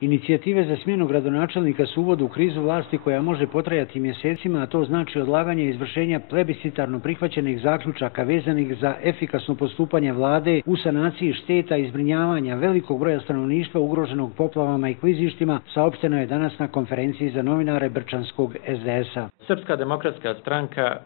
Inicijative za smjenu gradonačelnika su uvod u krizu vlasti koja može potrajati mjesecima, a to znači odlaganje izvršenja plebiscitarno prihvaćenih zaključaka vezanih za efikasno postupanje vlade u sanaciji šteta i izbrinjavanja velikog broja stanovništva ugroženog poplavama i klizištima, saopšteno je danas na konferenciji za novinare Brčanskog SDS-a. Srpska demokratska stranka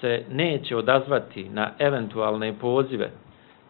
se neće odazvati na eventualne pozive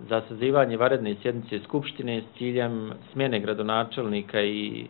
za sazivanje varedne sjednice Skupštine s ciljem smjene gradonačelnika i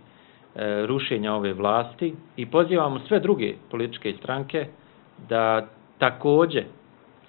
e, rušenja ove vlasti. I pozivamo sve druge političke stranke da takođe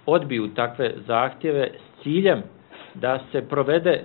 odbiju takve zahtjeve s ciljem da se provede e,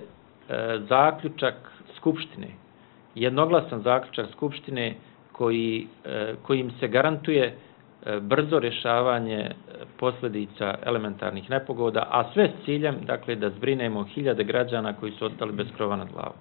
zaključak Skupštine, jednoglasan zaključak Skupštine koji, e, kojim se garantuje E, brzo rješavanje e, posljedica elementarnih nepogoda, a sve s ciljem dakle, da zbrinemo hiljade građana koji su ostali bez krova nad glavom.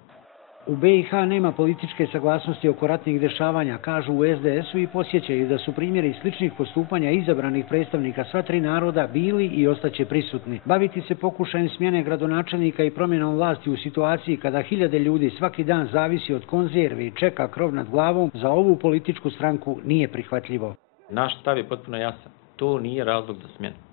U BiH nema političke saglasnosti oko ratnih dešavanja, kažu u SDS-u i posjećaju da su primjeri sličnih postupanja izabranih predstavnika sva tri naroda bili i ostaće prisutni. Baviti se pokušajem smjene gradonačelnika i promjenom vlasti u situaciji kada hiljade ljudi svaki dan zavisi od konzervi i čeka krov nad glavom, za ovu političku stranku nije prihvatljivo. Naš stav je potpuno jasan to nije razlog za smjenu.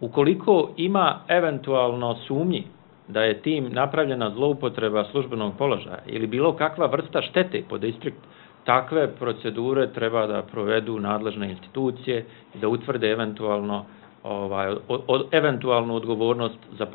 Ukoliko ima eventualno sumnji da je tim napravljena zloupotreba službenog položaja ili bilo kakva vrsta štete po distrikt, takve procedure treba da provedu nadležne institucije i da utvrde eventualno, ovaj, od, eventualnu odgovornost za.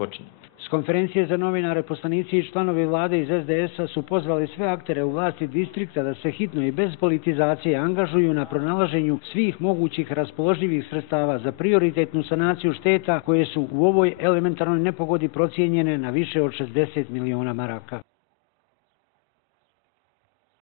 S konferencije za novinare poslanici i članovi vlade iz SDS-a su pozvali sve aktere u vlasti distrikta da se hitno i bez politizacije angažuju na pronalaženju svih mogućih raspoloživih sredstava za prioritetnu sanaciju šteta koje su u ovoj elementarnoj nepogodi procijenjene na više od 60 miliona maraka.